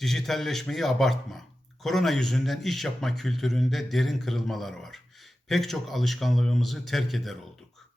Dijitalleşmeyi abartma. Korona yüzünden iş yapma kültüründe derin kırılmalar var. Pek çok alışkanlığımızı terk eder olduk.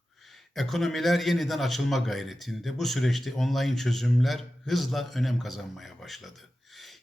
Ekonomiler yeniden açılma gayretinde. Bu süreçte online çözümler hızla önem kazanmaya başladı.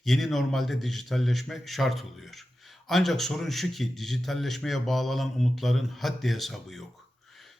Yeni normalde dijitalleşme şart oluyor. Ancak sorun şu ki dijitalleşmeye bağlanan umutların haddi hesabı yok.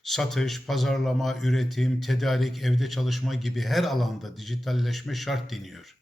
Satış, pazarlama, üretim, tedarik, evde çalışma gibi her alanda dijitalleşme şart deniyor.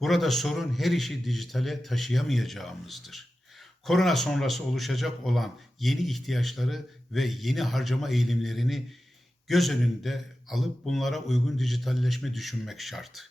Burada sorun her işi dijitale taşıyamayacağımızdır. Korona sonrası oluşacak olan yeni ihtiyaçları ve yeni harcama eğilimlerini göz önünde alıp bunlara uygun dijitalleşme düşünmek şart.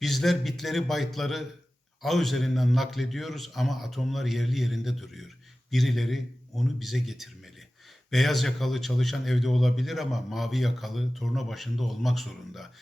Bizler bitleri, byte'ları ağ üzerinden naklediyoruz ama atomlar yerli yerinde duruyor. Birileri onu bize getirmeli. Beyaz yakalı çalışan evde olabilir ama mavi yakalı torna başında olmak zorunda.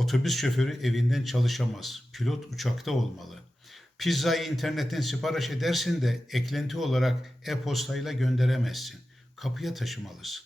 Otobüs şoförü evinden çalışamaz. Pilot uçakta olmalı. Pizzayı internetten sipariş edersin de eklenti olarak e-postayla gönderemezsin. Kapıya taşımalısın.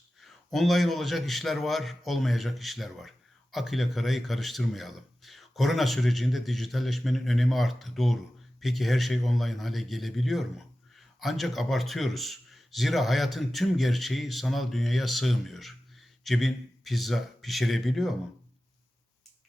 Online olacak işler var, olmayacak işler var. Ak ile karayı karıştırmayalım. Korona sürecinde dijitalleşmenin önemi arttı, doğru. Peki her şey online hale gelebiliyor mu? Ancak abartıyoruz. Zira hayatın tüm gerçeği sanal dünyaya sığmıyor. Cebin pizza pişirebiliyor mu?